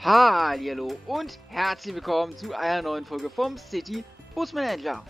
Hallo und herzlich willkommen zu einer neuen Folge vom City Bus Manager.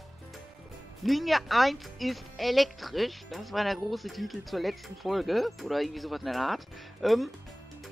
Linie 1 ist elektrisch. Das war der große Titel zur letzten Folge. Oder irgendwie sowas in der Art. Ähm,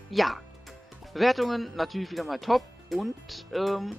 ja. Bewertungen natürlich wieder mal top. Und ähm,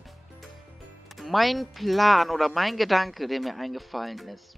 mein Plan oder mein Gedanke, der mir eingefallen ist.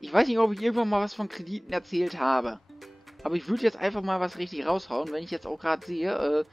Ich weiß nicht, ob ich irgendwann mal was von Krediten erzählt habe. Aber ich würde jetzt einfach mal was richtig raushauen, wenn ich jetzt auch gerade sehe, äh,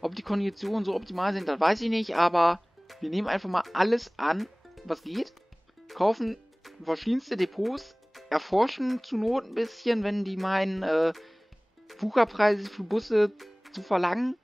ob die Konditionen so optimal sind, das weiß ich nicht, aber wir nehmen einfach mal alles an, was geht. Kaufen verschiedenste Depots, erforschen zu Not ein bisschen, wenn die meinen, äh, Wucherpreise für Busse zu verlangen.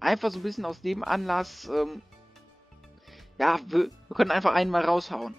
Einfach so ein bisschen aus dem Anlass, ähm, ja, wir, wir können einfach einen mal raushauen.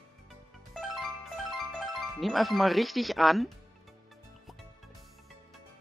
Nehmen einfach mal richtig an.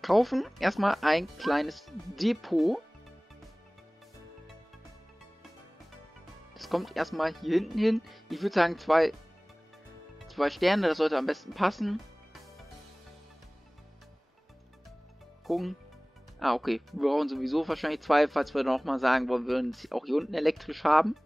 Kaufen erstmal ein kleines Depot. Das kommt erstmal hier hinten hin. Ich würde sagen zwei, zwei Sterne, das sollte am besten passen. Gucken. Ah, okay. Wir brauchen sowieso wahrscheinlich zwei, falls wir nochmal sagen wollen, wir würden es auch hier unten elektrisch haben.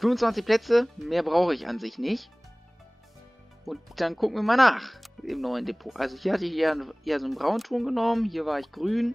25 Plätze, mehr brauche ich an sich nicht. Und dann gucken wir mal nach im neuen Depot. Also hier hatte ich eher, eher so einen Braunton genommen, hier war ich grün.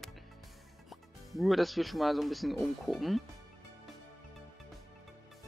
Nur, dass wir schon mal so ein bisschen umgucken.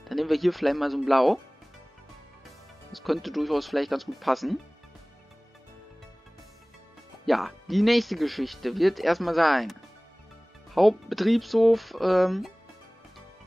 Dann nehmen wir hier vielleicht mal so ein Blau. Das könnte durchaus vielleicht ganz gut passen. Ja, die nächste Geschichte wird erstmal sein. Hauptbetriebshof, ähm,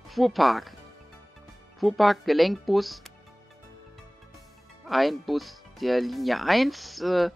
Fuhrpark. Fuhrpark, Gelenkbus. Ein Bus der Linie 1 äh,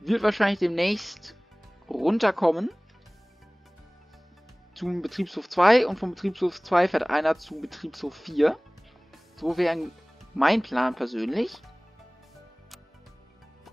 wird wahrscheinlich demnächst runterkommen zum Betriebshof 2 und vom Betriebshof 2 fährt einer zum Betriebshof 4. So wäre mein Plan persönlich.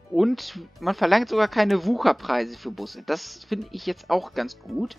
Und man verlangt sogar keine Wucherpreise für Busse. Das finde ich jetzt auch ganz gut.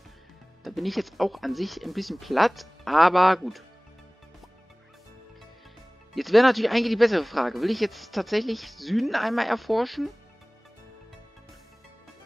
Da bin ich jetzt auch an sich ein bisschen platt, aber gut. Jetzt wäre natürlich eigentlich die bessere Frage. Will ich jetzt tatsächlich Süden einmal erforschen?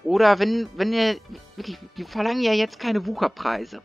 Oder wenn, wenn ihr, wirklich, die verlangen ja jetzt keine Wucherpreise.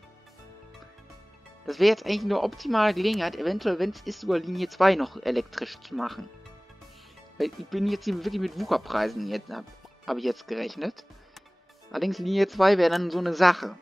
Das wäre jetzt eigentlich eine optimale Gelegenheit, eventuell, wenn es ist, sogar Linie 2 noch elektrisch zu machen. Weil ich bin jetzt hier wirklich mit Wucherpreisen jetzt, habe hab ich jetzt gerechnet. Allerdings Linie 2 wäre dann so eine Sache.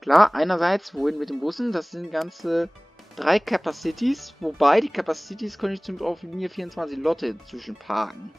Klar, einerseits, wohin mit den Bussen, das sind ganze drei Capacities, wobei die Capacities könnte ich zum auf Linie 24 Lotte zwischen parken.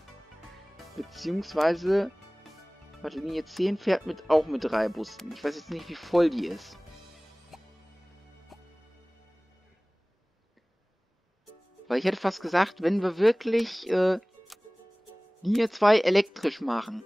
Beziehungsweise, warte, Linie 10 fährt mit auch mit drei Bussen. Ich weiß jetzt nicht, wie voll die ist. Weil ich hätte fast gesagt, wenn wir wirklich äh, Linie 2 elektrisch machen,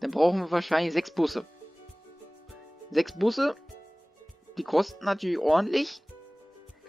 dann brauchen wir wahrscheinlich sechs Busse. Sechs Busse, die kosten natürlich ordentlich.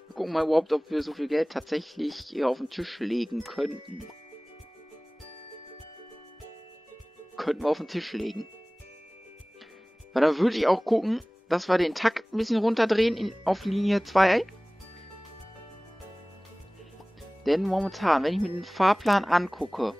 Wir gucken mal überhaupt, ob wir so viel Geld tatsächlich hier auf den Tisch legen könnten. Könnten wir auf den Tisch legen. Weil da würde ich auch gucken, dass wir den Takt ein bisschen runterdrehen in, auf Linie 2. Denn momentan, wenn ich mir den Fahrplan angucke,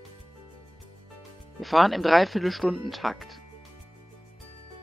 wir fahren im Dreiviertelstundentakt.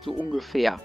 So ungefähr.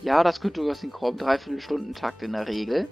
Ja, das könnte durchaus hinkommen. Dreiviertelstundentakt in der Regel.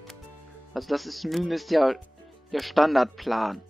Also das ist zumindest ja der Standardplan.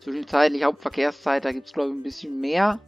Zwischenzeitlich Hauptverkehrszeit, da gibt es glaube ich ein bisschen mehr.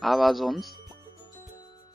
Aber sonst...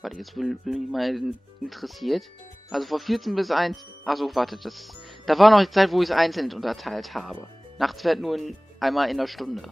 Warte, jetzt bin ich mal interessiert. Also vor 14 bis 1... Achso, warte, das... Da war noch die Zeit, wo ich es einzeln unterteilt habe. Nachts wird nur in, einmal in der Stunde.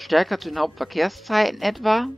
Verstärker zu den Hauptverkehrszeiten etwa.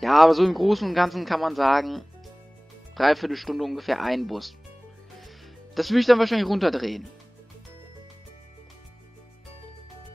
Ja, aber so im Großen und Ganzen kann man sagen, dreiviertel Stunde ungefähr ein Bus. Das würde ich dann wahrscheinlich runterdrehen.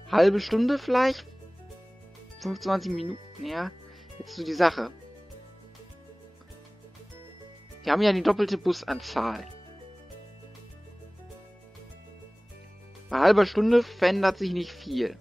Halbe Stunde vielleicht? 25 Minuten, ja. Jetzt so die Sache. Wir haben ja die doppelte Busanzahl. Bei halber Stunde verändert sich nicht viel.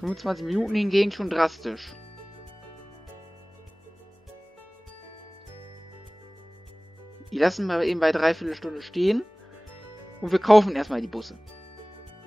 25 Minuten hingegen schon drastisch. Die lassen wir eben bei dreiviertel Stunde stehen. Und wir kaufen erstmal die Busse.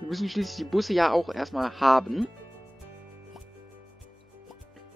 Wir müssen schließlich die Busse ja auch erstmal haben.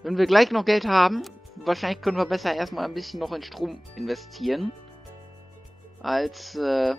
Wenn wir gleich noch Geld haben, wahrscheinlich können wir besser erstmal ein bisschen noch in Strom investieren. Als äh,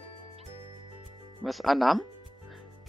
was annahmen.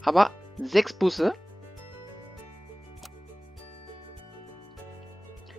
Aber sechs Busse.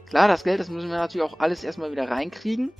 Klar, das Geld, das müssen wir natürlich auch alles erstmal wieder reinkriegen.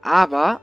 Aber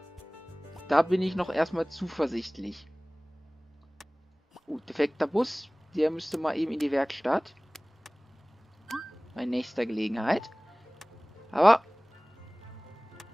da bin ich noch erstmal zuversichtlich. Gut, defekter Bus. Der müsste mal eben in die Werkstatt. Bei nächster Gelegenheit. Aber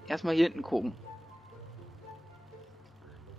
erstmal hier hinten gucken.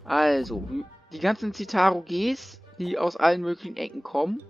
Also, die ganzen Citaro Gs, die aus allen möglichen Ecken kommen,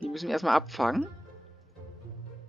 die müssen wir erstmal abfangen.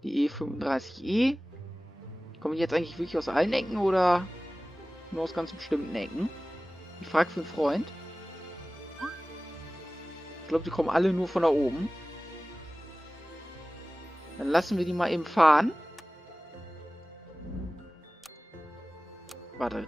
Die E35E. Kommen die jetzt eigentlich wirklich aus allen Ecken oder nur aus ganz bestimmten Ecken? Ich frage für einen Freund. Ich glaube, die kommen alle nur von da oben. Dann lassen wir die mal eben fahren. Warte.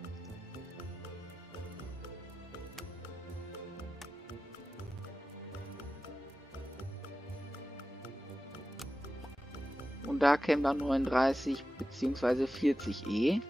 Und da käme dann 39 bzw. 40e.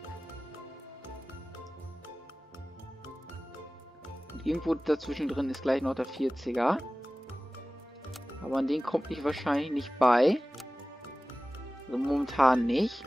Und irgendwo dazwischen drin ist gleich noch der 40er. Aber an den kommt ich wahrscheinlich nicht bei. Also momentan nicht.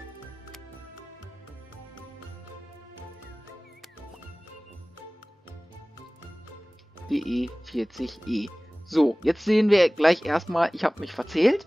DE40E. So, jetzt sehen wir gleich erstmal, ich habe mich verzählt.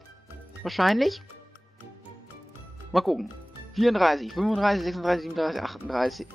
Wahrscheinlich. Mal gucken. 34, 35, 36, 37, 38.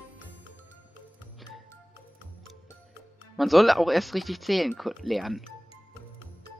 Man soll auch erst richtig zählen lernen.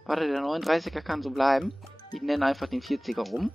Warte, der 39er kann so bleiben. Ich nenne einfach den 40er rum.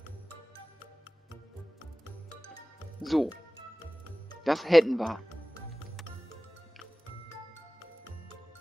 So. Das hätten wir.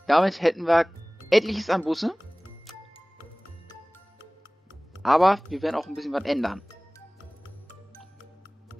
Damit hätten wir etliches an Busse. Aber wir werden auch ein bisschen was ändern.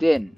Denn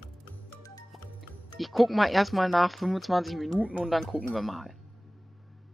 ich gucke mal erstmal nach 25 Minuten und dann gucken wir mal.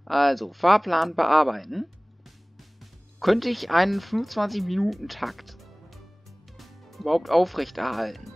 Also, Fahrplan bearbeiten. Könnte ich einen 25-Minuten-Takt überhaupt aufrechterhalten?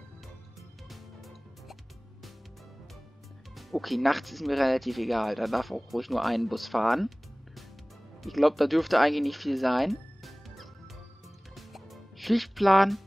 Okay, nachts ist mir relativ egal. Da darf auch ruhig nur ein Bus fahren. Ich glaube, da dürfte eigentlich nicht viel sein. Schichtplan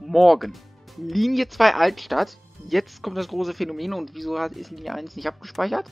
morgen. Linie 2 Altstadt. Jetzt kommt das große Phänomen. Und wieso ist Linie 1 nicht abgespeichert?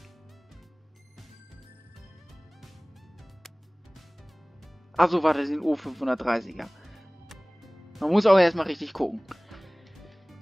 Achso, warte, das sind O530er. Man muss auch erstmal richtig gucken.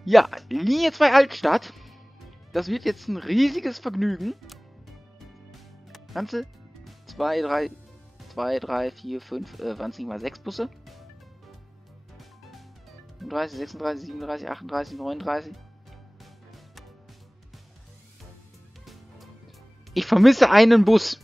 Ja, Linie 2 Altstadt. Das wird jetzt ein riesiges Vergnügen. Ganze 2, 3, 2, 3, 4, 5, äh, waren es nicht mal 6 Busse? 35, 36, 37, 38, 39. Ich vermisse einen Bus.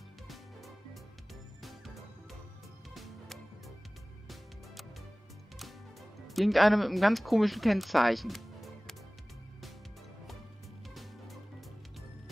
Irgendeiner mit einem ganz komischen Kennzeichen.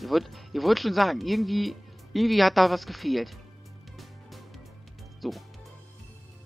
Ihr wollt, ihr wollt schon sagen, irgendwie, irgendwie hat da was gefehlt. So.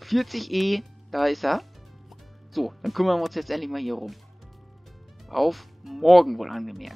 40E, da ist er. So, dann kümmern wir uns jetzt endlich mal hier rum. Auf morgen wohl angemerkt.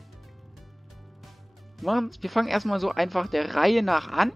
Wir fangen erstmal so einfach der Reihe nach an.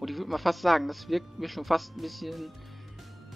Und ich würde mal fast sagen, das wirkt mir schon fast ein bisschen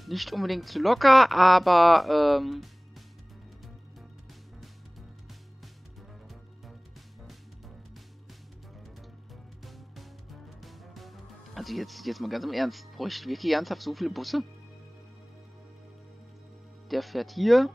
nicht unbedingt zu locker, aber ähm, Also jetzt, jetzt mal ganz im Ernst. Bräuchte wirklich ernsthaft so viele Busse? Der fährt hier.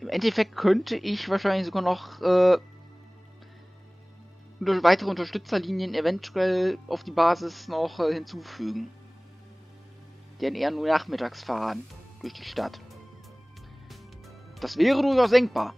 Im Endeffekt könnte ich wahrscheinlich sogar noch äh, weitere Unterstützerlinien eventuell auf die Basis noch äh, hinzufügen. Die eher nur nachmittags fahren durch die Stadt. Das wäre durchaus denkbar.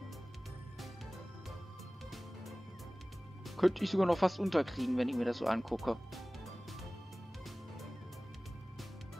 Könnte ich sogar noch fast unterkriegen, wenn ich mir das so angucke.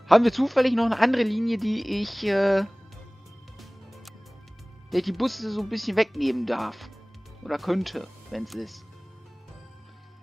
Haben wir zufällig noch eine andere Linie, die ich, äh, der die Busse so ein bisschen wegnehmen darf? Oder könnte, wenn es ist.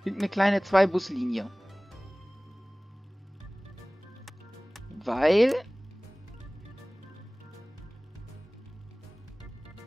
Eine kleine Zwei-Bus-Linie. Weil...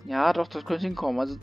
Ja, doch, das könnte hinkommen. Also...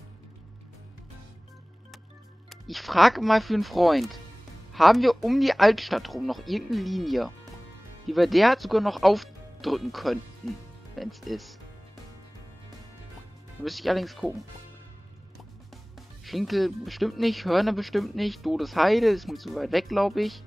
Ich frage mal für einen Freund. Haben wir um die Altstadt rum noch irgendeine Linie, die wir der sogar noch aufdrücken könnten, wenn es ist? Da müsste ich allerdings gucken. Schinkel bestimmt nicht, Hörner bestimmt nicht, Todesheide ist mir zu weit weg, glaube ich.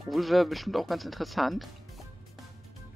Obwohl wäre bestimmt auch ganz interessant.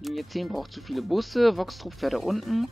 Linie 10 braucht zu viele Busse, Voxtrupp fährt da unten.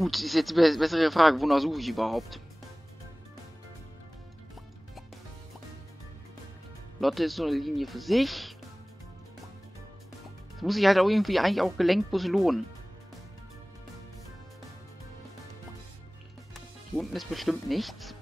Gut, ist jetzt die bessere Frage, wonach suche ich überhaupt? Lotte ist so eine Linie für sich. Das muss sich halt auch irgendwie eigentlich auch Gelenkbus lohnen. Hier unten ist bestimmt nichts.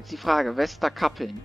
Jetzt die Frage, Westerkappeln.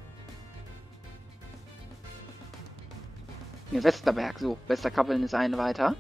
Ne, Westerberg, so. Westerkappeln ist eine weiter.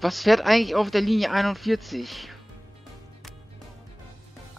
Was fährt eigentlich auf der Linie 41?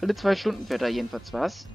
Alle zwei Stunden fährt da jedenfalls was.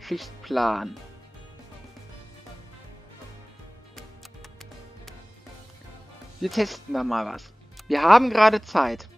Schichtplan. Wir testen da mal was. Wir haben gerade Zeit.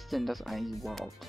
Ist denn das eigentlich überhaupt?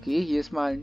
Okay, hier ist mal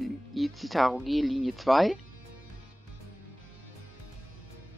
Citaro G Linie 2.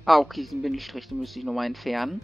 Ah, okay, diesen Bindestrich, den müsste ich nochmal entfernen.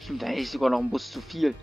Stimmt, da hätte ich sogar noch einen Bus zu viel.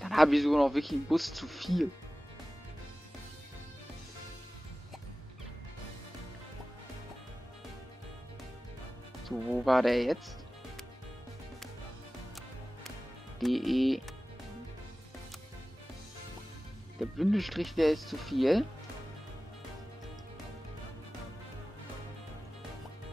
Dann habe ich sogar noch wirklich einen Bus zu viel. So, wo war der jetzt? DE. Der Bündelstrich, der ist zu viel.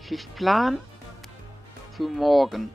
Schichtplan für morgen.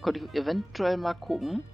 Könnte ich eventuell mal gucken.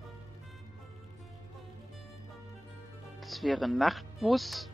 Das wäre Nachtbus.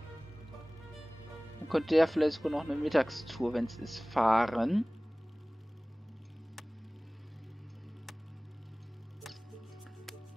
Dann könnte der vielleicht sogar noch eine Mittagstour, wenn es ist, fahren.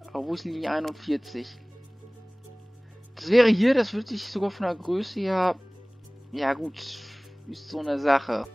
Aber wo ist Linie 41? Das wäre hier, das würde sich sogar von der Größe her... Ja gut, ist so eine Sache.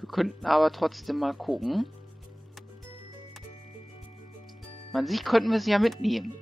Wir könnten aber trotzdem mal gucken. An sich könnten wir es ja mitnehmen.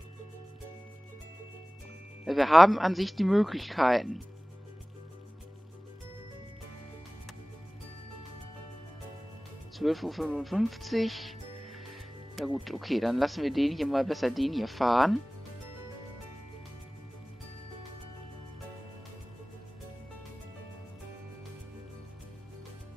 Wir haben an sich die Möglichkeiten. 12.55 Uhr. Ja gut, okay, dann lassen wir den hier mal besser den hier fahren.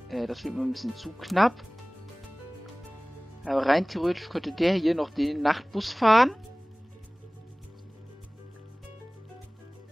Äh, das wird mir ein bisschen zu knapp. Aber rein theoretisch könnte der hier noch den Nachtbus fahren.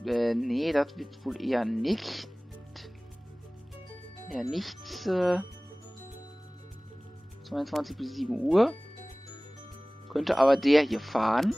Äh, nee, das wird wohl eher nicht. Ja, nichts. Äh 22 bis 7 Uhr. Könnte aber der hier fahren.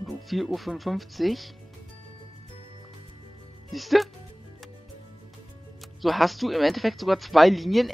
Und um 4.55 Uhr. Siehst du? So hast du im Endeffekt sogar zwei Linien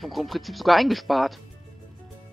vom Grundprinzip sogar eingespart.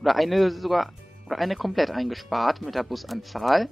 Oder eine sogar, oder eine komplett eingespart mit der Busanzahl.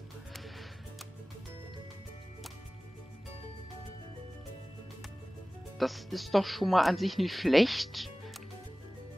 Das ist doch schon mal an sich nicht schlecht.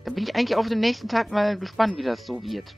Da bin ich eigentlich auf den nächsten Tag mal gespannt, wie das so wird.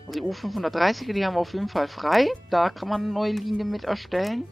Also die O530er, die haben wir auf jeden Fall frei. Da kann man eine neue Linie mit erstellen.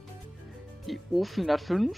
Die O405.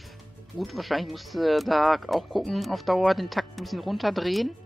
Gut, wahrscheinlich musste da auch gucken, auf Dauer den Takt ein bisschen runterdrehen.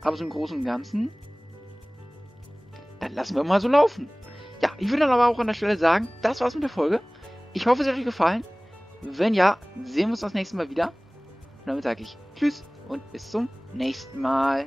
Aber so im Großen und Ganzen. Dann lassen wir mal so laufen. Ja, ich würde dann aber auch an der Stelle sagen, das war's mit der Folge. Ich hoffe, es hat euch gefallen. Wenn ja, sehen wir uns das nächste Mal wieder. Und damit sage ich Tschüss und bis zum nächsten Mal.